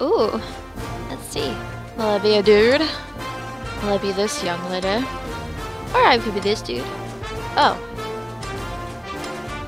Ooh. Let's see. Will I be a dude? Will I be this young lady? Or I could be this dude. Oh.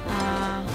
Uh.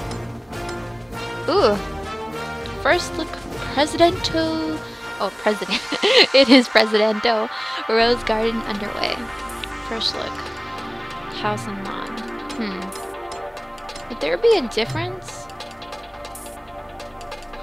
Ooh. First look presidential. Oh, president. it is presidential. Rose garden underway. First look. House and lawn. Hmm. Would there be a difference?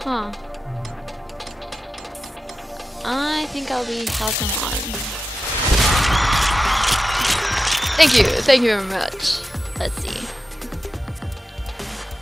Huh. I think I'll be house on. Thank you. Thank you very much. Let's see.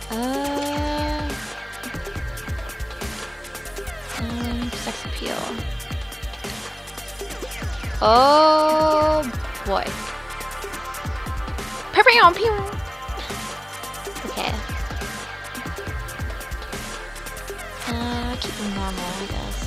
Uh, um, sex appeal. Oh boy. Perfect on pew. Okay. Uh, keep them normal, I guess.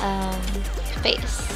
Um, face.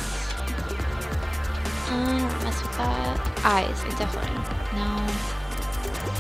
Uh, don't mess with that. Eyes, I definitely. No.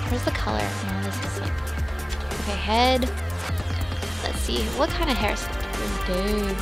Where's the color? No, this is like. Okay, head. Let's see. What kind of hairstyle? Dude.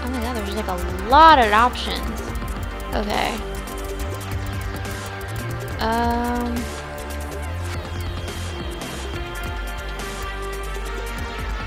Oh my god, there's like a lot of options. Okay. Um.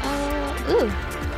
Oh, ooh.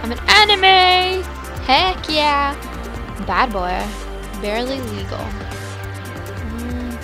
I'm an anime! Heck yeah! Bad boy. Barely legal. Mm.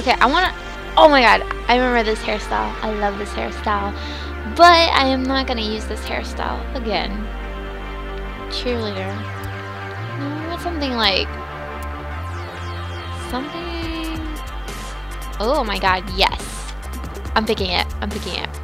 Okay, I wanna. Oh my god, I remember this hairstyle. I love this hairstyle. But I am not gonna use this hairstyle again. Cheerleader. No, what's something like. Something. Oh my god, yes. I'm picking it. I'm picking it.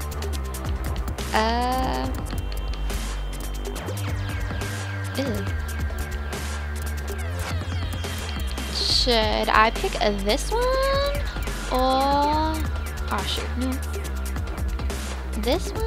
Uh. Should I pick uh, this one? Or... Oh shoot, no. This one?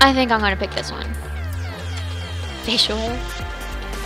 I think I'm gonna pick this one. Facial?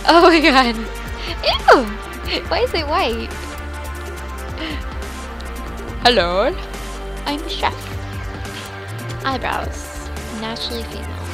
Oh my god. Ew! Why is it white? Hello? I'm the chef. Eyebrows. Naturally females.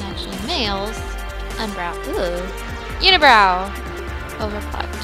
Naturally males. Unbrow. Ooh. Unibrow. Overplucked.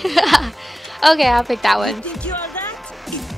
okay, I'll pick that one. You you're that?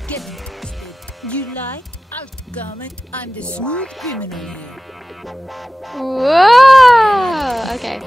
Get busted. You like? I'll come and I'm the smooth criminal here. Whoa! Okay.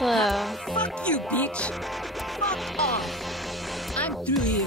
Where's the... Fuck you, bitch. Fuck off. I'm through here.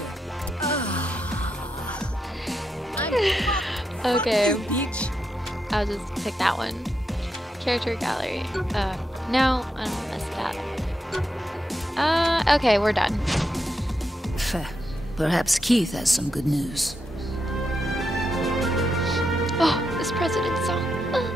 Ah. I'm Okay, you, bitch. I'll just pick that one. Character gallery. Uh, no, I don't mess with that. Uh, okay, we're done. Perhaps Keith has some good news. Oh, this president song. Ah,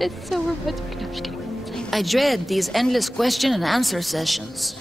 it's so romantic. No, I'm just kidding. I dread these endless question and answer sessions.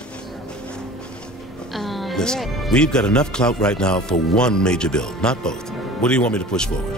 Uh, Listen, alright. we've got enough clout right now for one major bill, not both. What do you want me to push forward?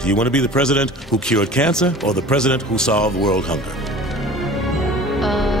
Do you want to be the president who cured cancer or the president who solved world hunger? Uh,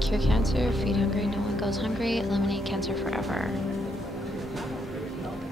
cure cancer, feed hungry, no one goes hungry, eliminate cancer forever.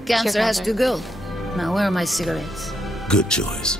Cancer has to go. Now, where are my cigarettes? Good choice.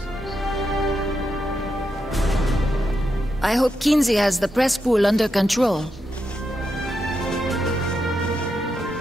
I hope Kinzie has the press pool under control.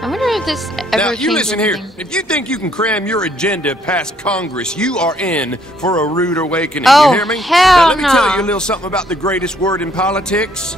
I wonder if this ever Now, you changes listen here. If you think you can cram your agenda past Congress, you are in for a rude awakening. Oh, you hear me? hell now, let me tell you a little something about the greatest word in politics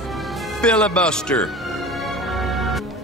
filibuster.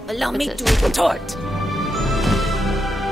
Allow What's me this? to retort.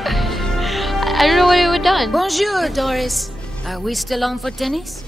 I I don't know what it would done. Bonjour, Doris. Are we still on for tennis?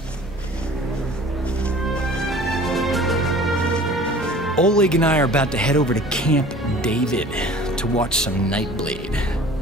Oleg and I are about to head over to Camp David to watch some Nyte Blayde.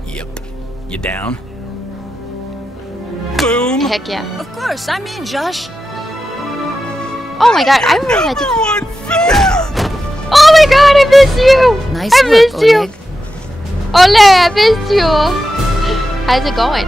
Yep. You down? Boom! Heck yeah. Of course, I'm in, Josh. Oh my god, I remember that. Oh my god, I miss you! Nice I work, missed you! Oleg. Ole, I missed you! How's it going?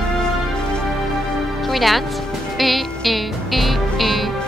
Can we dance? Eh, eh, eh.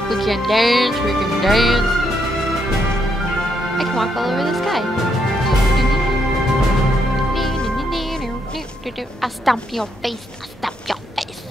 We can dance, we can dance. I can walk all over the sky. I stomp your face, I stomp your face.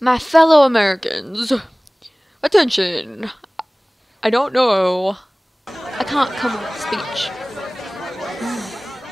My fellow Americans, attention. I don't know. I can't come up with speech.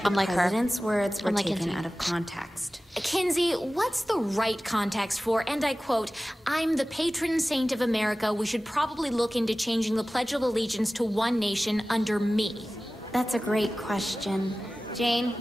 I'm like her. President's words were I'm like taken Kinzie. out of context. Kinzie, what's the right context for, and I quote, I'm the patron saint of America. We should probably look into changing the Pledge of Allegiance to one nation under me. That's a great question. Jane?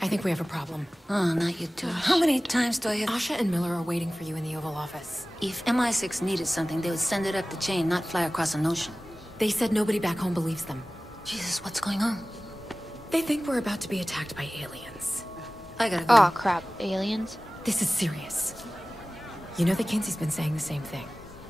I think we have a problem. Oh, not you two. How many times do I have... Asha and Miller are waiting for you in the Oval Office. If MI6 needed something, they would send it up the chain, not fly across an ocean. They said nobody back home believes them. Jesus, what's going on? They think we're about to be attacked by aliens. I gotta go. Oh crap, aliens. This is serious. You know that Kinzie's been saying the same thing.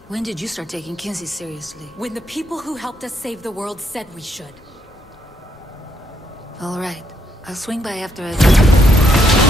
When did you start taking Kinzie seriously? When the people who helped us save the world said we should. All right. I'll swing by after I...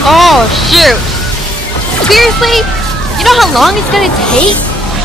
Oh shoot! Seriously? You know how long it's gonna take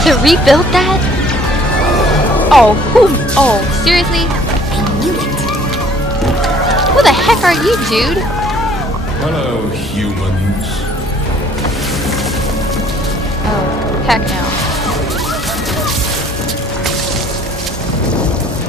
to rebuild that? Oh, who? Oh, seriously? The heck are you, dude? Hello, humans. Oh, heck no.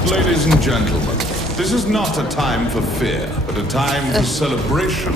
Ladies and gentlemen, this is not a time for fear, but a time for celebration.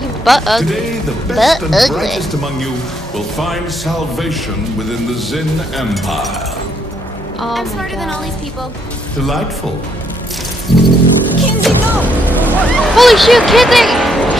You butt ugly. Today, the best But and ugly. brightest among you will find salvation within the Zin Empire. Oh I'm my smarter than all these people. Delightful. Kinzie, no! Holy shoot, Kinzie!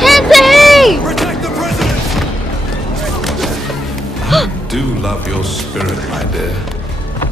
Kinzie! Protect the president! Do love your spirit, my dear.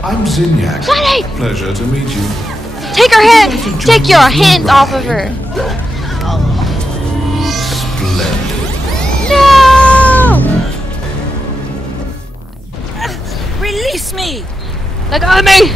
I'm Zinyak. Sonny! Pleasure to meet you. Take her hand! Take your hands off of her! Splendid. No! Release me! Let go of me!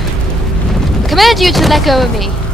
I command you to let go of me.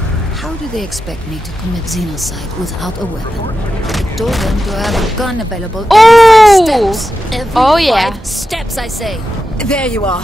How do they expect me to commit xenocide without a weapon? I told them to have a gun available Oh! five steps. Every Oh, yeah. five steps, I say. There you are.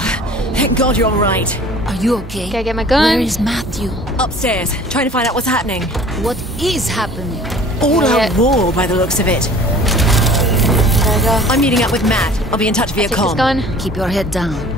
Thank God you're right. Are you okay? Gotta get my gun. Where is Matthew? Upstairs, trying to find out what's happening. What is happening? All Yeah. out war by the looks of it. Gotta go. I'm meeting up with Matt. I'll be in touch via Take this gun. Keep your head down.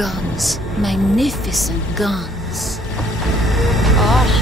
Guns. Magnificent guns. Gosh.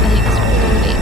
I think this one's gonna be.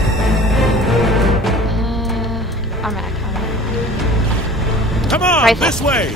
Uh, I'm back. I'm back. Come on, Rifle. this way!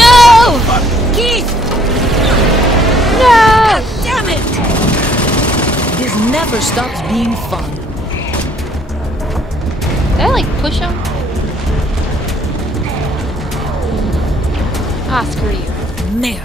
No! Keith! No! Damn it! This never stops being fun. Did I like push him? Screw you. Merde.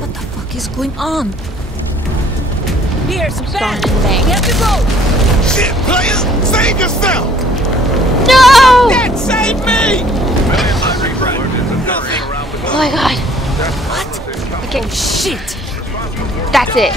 What the fuck is going on? Here's Going back! in the bank. We have to go! Shit, players! Save yourself! No! Dad, save me! Oh my god. What? Okay. Shit! That's it.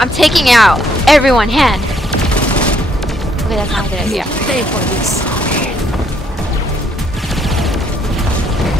I'm taking out everyone hand. Okay, that's not a good idea. Pay for this.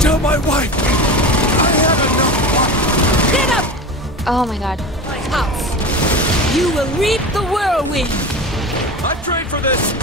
Tell my wife! I have enough Get up! Oh my god. My house! You will reap the whirlwind! I've trained for this!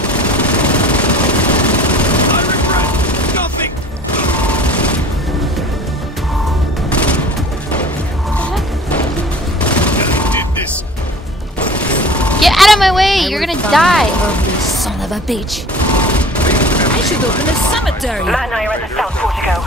I regret nothing! Did this. Get out of my way! You're gonna die. Ugly son of a bitch. I should open a cemetery!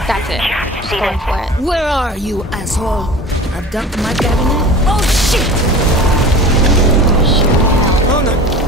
That's it. Just going for it. Where are you, asshole? I've dumped my cabinet? Oh shit! Shoot, hell. Oh no!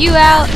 you out.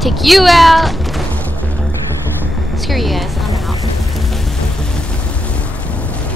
Take you out. Screw you guys, I'm out.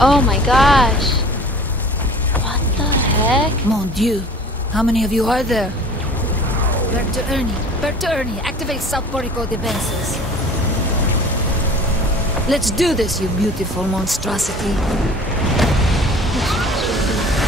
Oh my gosh. What the heck? Mon Dieu. How many of you are there? Berto Ernie, Berto Ernie, activate South Portico defenses. Let's do this, you beautiful monstrosity.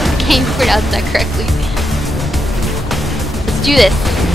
I can't pronounce that correctly. Let's do this.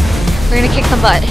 We're gonna kick some butt.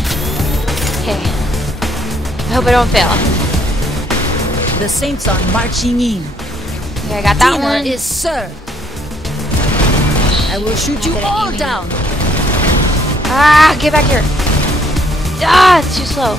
Okay. I hope I don't fail. The Saints are marching in. Okay, I got that Dinner one. is served. I will shoot you all down. Ah, get back here. Ah, it's too slow.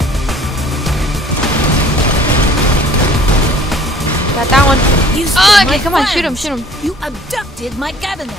Got that one. You Oh, okay, come on, shoot him, shoot him. You abducted my cabinet.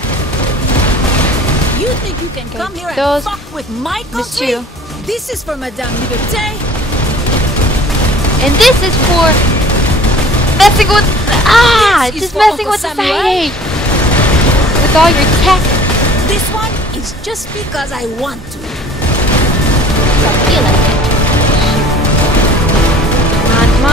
You think you can come here those- and fuck with my country? This is for Madame Liberté. And this is for messing with ah, This just messing Uncle with Samuel. society with all your tech. This one is just because I want to.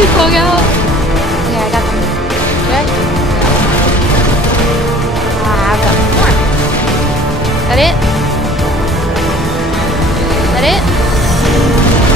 Sticky poke out. Okay, I got them. Did I? Ah, I've got more. That it? That it?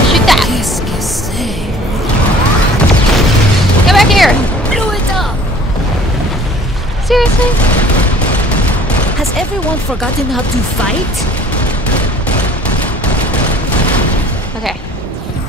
Shoot that. Get back here. Blew it up. Seriously? Has everyone forgotten how to fight? Okay.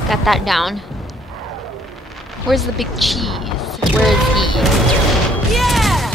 Got that down. Where's the big cheese? Where is he? Yeah!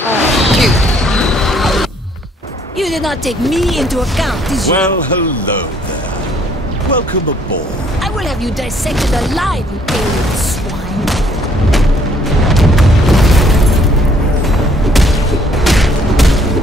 Oh, shoot. You did not take me into account, did you? Well, hello there. Welcome aboard. I will have you dissected alive, you alien swine.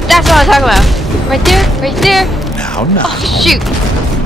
That's what I'm talking about. Right there, right there. Now, now. Oh, shoot.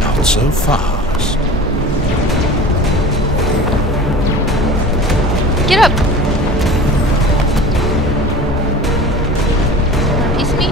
Not so fast. Get up. Piece me?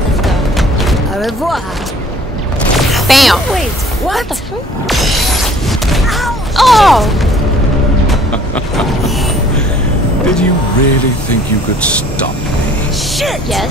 Let's go. Au revoir. Bam! Wait, what? the Oh! Did you really think you could stop me? Shit! Yes.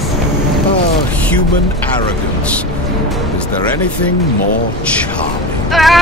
Oh, human arrogance. Is there anything more charming? Ah!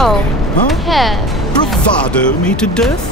Oh. Huh? Yeah. Bravado me to death?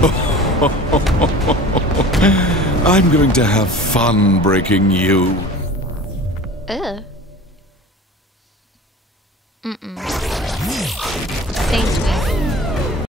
I'm going to have fun breaking you. Ugh.